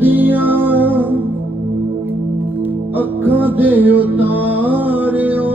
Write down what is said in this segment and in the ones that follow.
ਦੀਆਂ ਅੱਖਾਂ ਦੇ ਉਤਾਰਿਓ।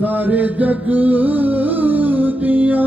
ਸਾਰੇ ਜਗ ਦੀਆਂ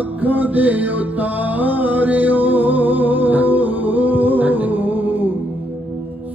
ਅੱਖਾਂ ਦੇ ਉਤਾਰਿਓ।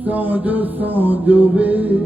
ਸੌਂ ਜੋ ਸੌਂ ਜੋ ਵੇ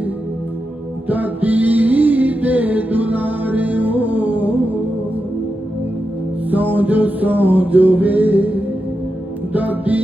जो सौजो वे। दे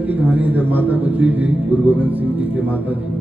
की कहानी जब माता गुजरी जी गुरु गोविंद सिंह जी के माता जी।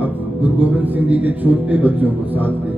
अब गुरु गोविंद सिंह जी के छोटे बच्चों को साथ दे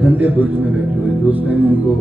ठंडे बुर्ज में बैठे हुए जो उस टाइम उनको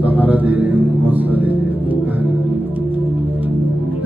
सहारा दे रहे हैं उनको हौसला दे रहे हैं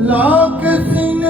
लाख सिंह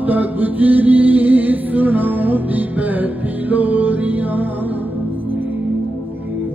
ਮਾਤਾ ਗੁਜਰੀ ਸੁਣਾਉਂਦੀ ਬੈਠੀ ਲੋਰੀਆਂ।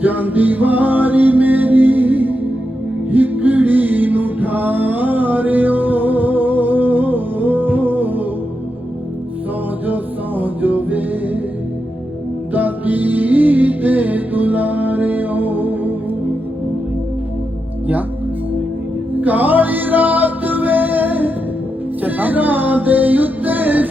ਜਾਂਦੀ ਵਾਰੀ ਮੇਰੀ ਹਿਕੜੀ ਨੂੰ ਠਾਰਿਓ। ਸੌ ਜੋ ਸੌ ਜੋ ਵੇ ਦਾਦੀ ਦੇ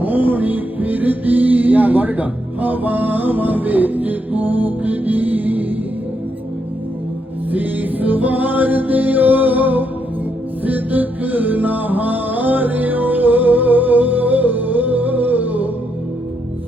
ਹੋਣੀ ਫਿਰਦੀ। Got it done. ਹਵਾਵਾਂ ਵਿੱਚ ਕੂਕਦੀ। ਸੀਸ ਵਾਰ ਦਿਓ ਸਿਦਕ ਨਾ ਹਾਰਿਓ।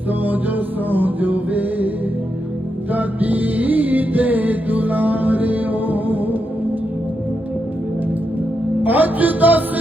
ਸੌ ਜੋ ਸੌ ਜੋ ਵੇ ਦਾਦੀ ਦੇ ਦੁਲਾਰਿਓ। ਅੱਜ ਦੱਸਦਾ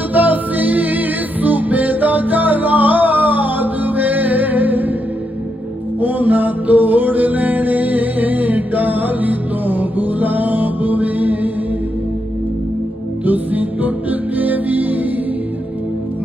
ਟੁੱਟ ਕੇ ਵੀ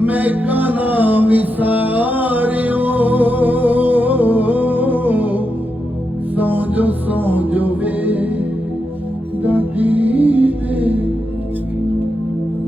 ਮੈਂ ਕਾਨਾ ਵਿਸਾਰਿਓ। ਸੌਂ ਜੋ ਸੌਂ ਜੋ ਵੇ ਦਾਦੀ ਦੇ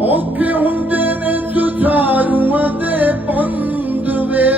ਔਖੇ ਹੁੰਦੇ ਨੇ ਜੁਝਾਰੂਆਂ ਦੇ ਪੰਦ ਵੇ।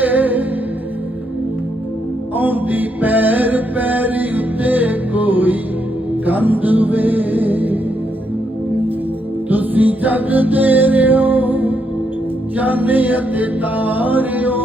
ਆਉਂਦੀ ਪੈਰ ਪੈਰੀ ਉੱਤੇ ਕੋਈ ਕੰਧ ਵੇ। ਤੁਸੀਂ ਜਗ ਦੇ ਰਿਓ ਚਾਨੇ ਅਤੇ ਤਾਰਿਓ।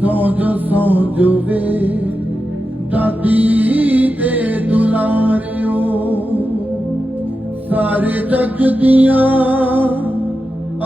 ਸੌਂ ਜੋ ਵੇ ਦਾਦੀ ਦੇ ਦੁਲਾਰਿਓ। ਸਾਰੇ ਜਗ ਦੀਆਂ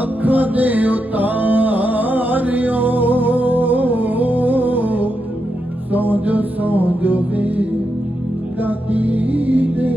ਅੱਖਾਂ ਦੇ ਉਤਾਰਿਓ। ਸੌਂ ਜੋ ਸੌਂ ਵੇ ਦਾਦੀ ਦੇ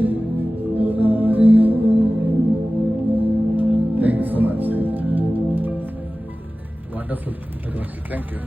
ਥੈਂਕ ਯੂ